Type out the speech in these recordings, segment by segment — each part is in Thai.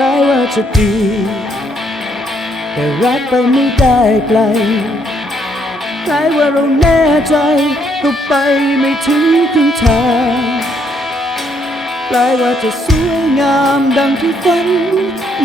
ล้ายว่าจะดี แต่รักไปไม่ได้ไกลคล้ายว่าเราแน่ใจก็ไปไม่ถึงครึ่งทางคล้ายว่าจะสวยงามดังที่ฝัน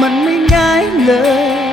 มันไม่ง่ายเลย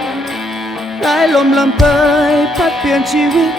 คล้ายลมลำเพยพัดเปลี่ยนชีวิต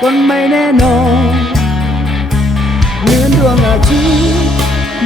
คนไม่แน่นอนเหมือนดวงอาทิตย์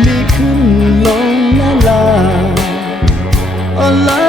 มีขึ้นลงและลา อ่อนล้า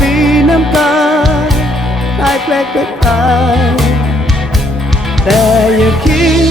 ปีน้ำตาตายแปลกตายแต่อย่าคิด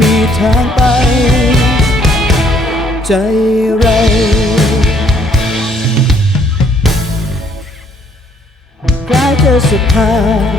มีทางไป ใจเรากลายเธอสุดท้าย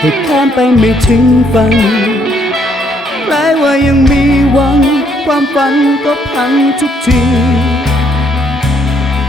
ให้ข้ามไปไม่ถึงฝันกลายว่ายังมีหวัง ความฝันก็พังทุกที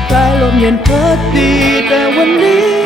กลายลมเย็นพัดดีแต่วันนี้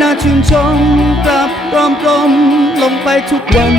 น่าชื่นชมกลับรอมกลมลงไปทุกวัน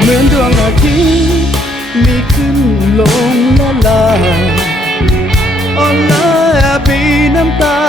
เหมือนดวงอาทิตย์มีขึ้นลงและลาอ่อนล้าปีน้ำตา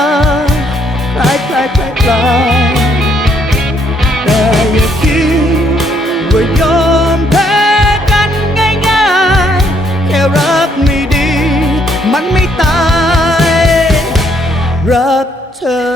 คลายคลายคลายคลายแต่อย่าคิดว่ายอมแพ้กันง่ายๆ แค่รักไม่ดี มันไม่ตาย รัก ธอ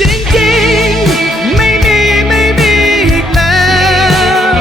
จริงๆ ไม่มีไม่มีอีกแล้ว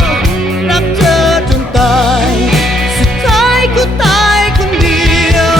รักเธอจนตาย สุดท้ายก็ตายคนเดียว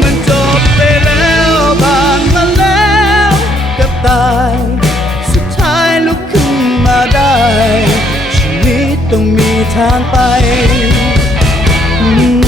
มันจบไปแล้วผ่านมาแล้วกับตาย สุดท้ายลุกขึ้นมาได้ ชีวิตต้องมีทางไปอื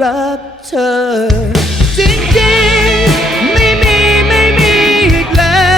รักเธอ จริงๆ ไม่มีไม่มีอีกแล้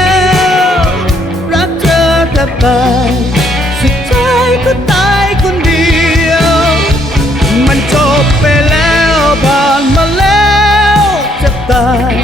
ว รักเธอแทบตายสุดท้ายก็ตายคนเดียว มันจบไปแล้วผ่านมาแล้วจะตาย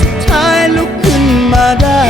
สุดท้ายลุกขึ้นมาได้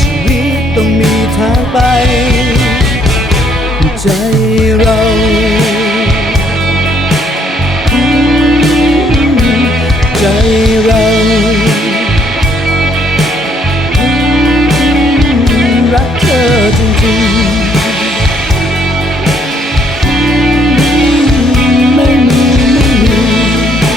ชีวิตต้องมีทางไปใจ